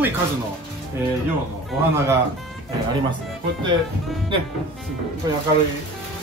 ごい数の、えー、色のお花が、えー、ありますね。こうやってねすごい明るい、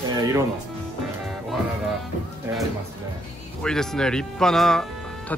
えー、色の、えー、お花が、えー、ありますね。多いですね。立派な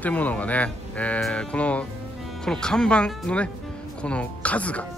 建物がね、えー、このこの看板のねこの数が、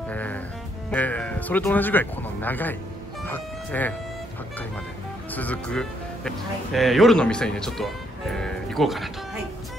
えーえー、それと同じぐらいこの長い、はえー、8階まで続く、えーえー、夜の店にねちょっと、えー、行こうかなと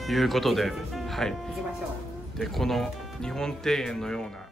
い。うことで、はい、行きましょうでこの日本庭園のような。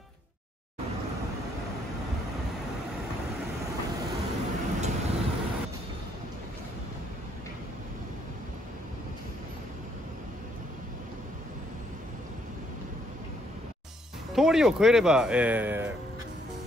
通りを越えれば、え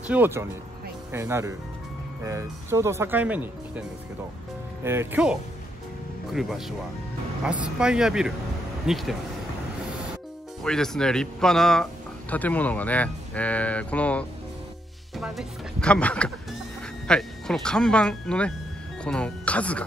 ー、中央町に、はい、えー、なる、えー、ちょうど境目に来てるんですけど、えー、今日来る場所はアスパイアビルに来てます多いですね。立派な建物がね、えー、この看板か。はい。この看板のねこの数が、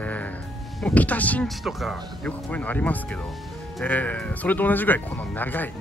えー、もう北新地とかよくこういうのありますけど、えー、それと同じぐらいこの長い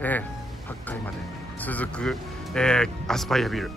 えー、8階まで続く、えー、アスパイアビル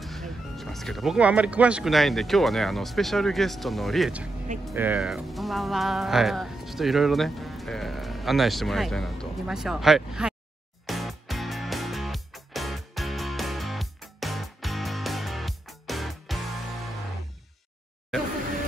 しますけど僕もあんまり詳しくないんで今日はねあのスペシャルゲストのりえちゃん、はい。えー、こんばんは、はい、ちょっといろいろね、えー、案内してもらいたいなと、はい、行きましょう。はい、はい。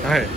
はい、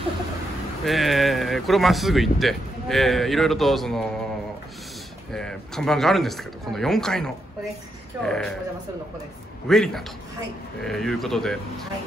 えー、これをまっすぐ行って、えー、いろいろとそのえー、看板があるんですけどこの4階の。ここです。今日お邪魔するのここです、えー、ウェリナと、はい。えー、いうことで、はい。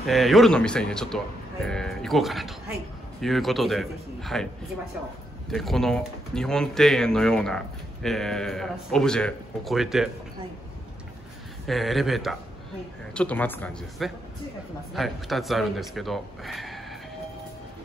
えー、夜の店にねちょっと、はい、えー、行こうかなと、はい、いうことで、はい。行きましょう。でこの日本庭園のような、えー、オブジェを超えて、はい。えー、エレベーター、はい。えー、ちょっと待つ感じですね。はい、2つあるんですけど、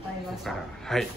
はい、ここから。はい。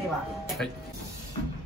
では。はい。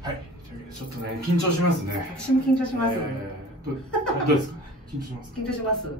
はいちょっとね緊張しますね。私も緊張します、えー、どどうですか？緊張します緊張します、はい、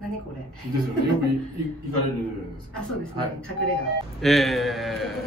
何これ？ですよね。よくい行かれるあそうですね、はい、隠れ家え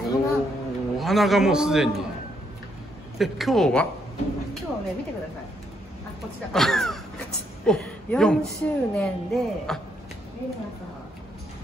ー、おお花がもうすでに。え今日は？今日ね見てください。あこちら。お4周年で。あ。エレナさん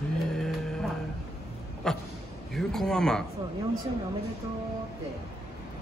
えー、あゆうこママ。そう4周年おめでとうって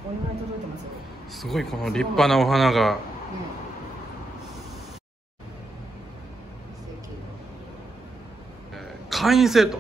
お祝い届いてますよすごいこの立派なお花が、うん会員制と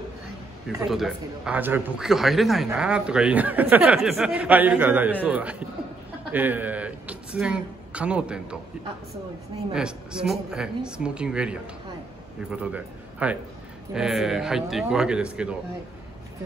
いうことで、はい、あじゃあ僕今日入れないなとか言いながら。あいるから大丈夫。そうだ。えー、喫煙可能店と。あそうですね。今、えー、スモえー、スモーキングエリアとい。うことで、はい、えー、入っていくわけですけど、はい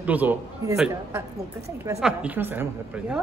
どうぞ。いいですか？はい、あ、もうガチャ行きますか？あ、行きますね。もうやっぱり、ね。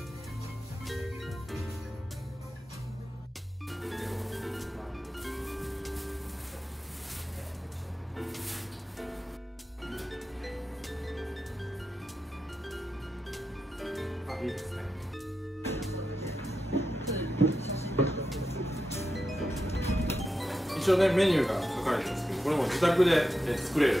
一応ねメニューが書かれてますけどこれも自宅で作れる。ん。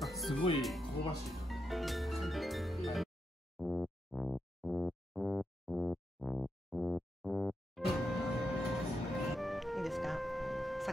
ですごい香ばしい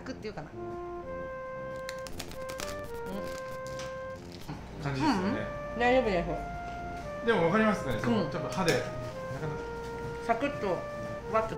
クっていうかな、感じですよね、うん、大丈夫ですでもわかりますね、その、うん、ちょっと歯でサクッとわっと。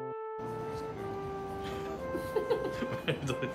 ありがとうです、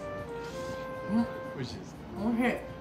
うん、美味しいです美味しい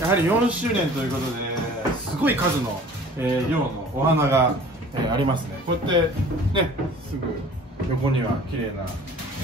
やはり4周年ということですごい数の、えー、量のお花が、えー、ありますね。こうやってねすぐ横には綺麗な、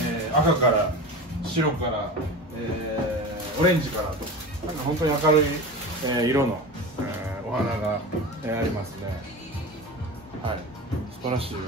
えー、赤から白から、えー、オレンジからとなんか本当に明るい、えー、色の、えー、お花が、えー、ありますね。はい。素晴らしいよ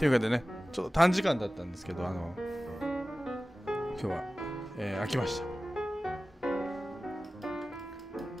というかでねちょっと短時間だったんですけどあの今日は、えー、飽きました。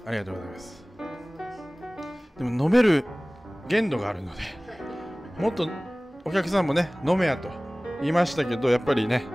ありがとうございます。でも飲める限度があるのでもっとお客さんもね飲めやと言いましたけどやっぱりね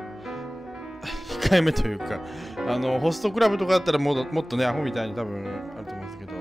控えめというかあのホストクラブとかだったらももっとねアホみたいに多分あると思うんですけど、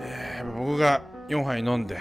えー、僕が4杯飲んで、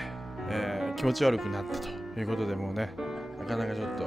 えー、気持ち悪くなったと。いうことでもうねなかなかちょっと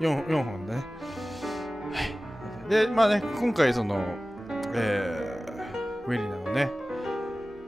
4, 4本でね。はい。でまあね今回その、えー、ウェリナのね、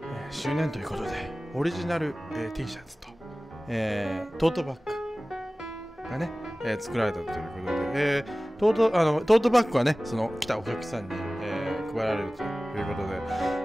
え、周年ということでオリジナル、えー、T シャツと、えー、トートバッグがね、えー、作られたということで、えー、トートあのトートバッグはねその来たお客さんに、えー、配られるということ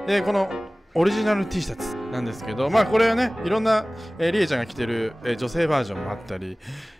で、えー、このオリジナル T シャツなんですけど、まあこれはね、いろんな、えー、リエちゃんが着てる、えー、女性バージョンもあったり、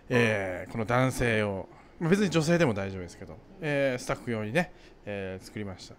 えー、この男性を、まあ、別に女性でも大丈夫ですけど、えー、スタッフ用にね、えー、作りました。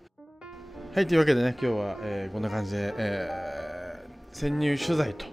はい、というわけでね、今日は、えー、こんな感じで、えー、潜入取材と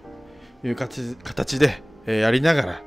いう形で、えー、やりながら、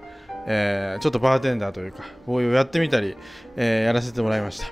えー、ちょっとバーテンダーというか、ボーイをやってみたり、えー、やらせてもらいました。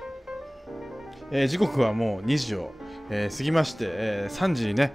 えー、時刻はもう2時をえー、過ぎまして、えー、3時にね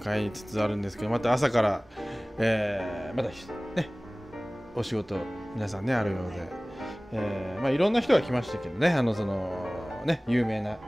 迎えつつあるんですけどまた朝から、えー、またねお仕事皆さんねあるようで、えーまあ、いろんな人が来ましたけどねあのそのね有名な、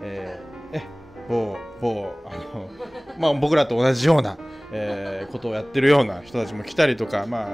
えー、ね某某あの、まあ、僕らと同じような、えー、ことをやってるような人たちも来たりとかまあ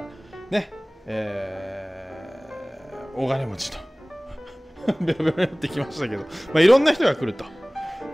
ねえー、大金持ちとベロベロになってきましたけど、まあ、いろんな人が来ると。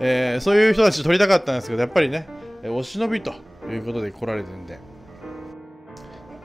えー、そういう人たち撮りたかったんですけどやっぱりね、えお忍びということで来られてるんで、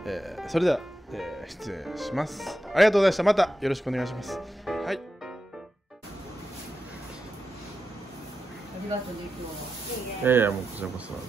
えー、それでは、えー、失礼します。ありがとうございました。またよろしくお願いします。はい。ありがとうね今日は。いやいやもうこちらこそあの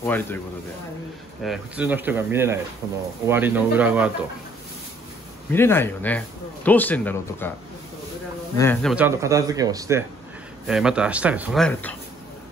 終わりということで、えー、普通の人が見れないこの終わりの裏側と。見れないよね。どうしてんだろうとか。ねでもちゃんと片付けをしてえー、また明日に備える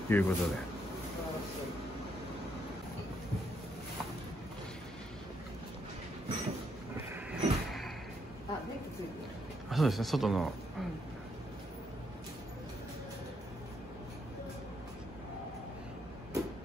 ということで。あそうですね外の、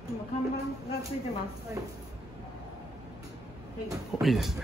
うん、今看板がついてます、はい、おいいですね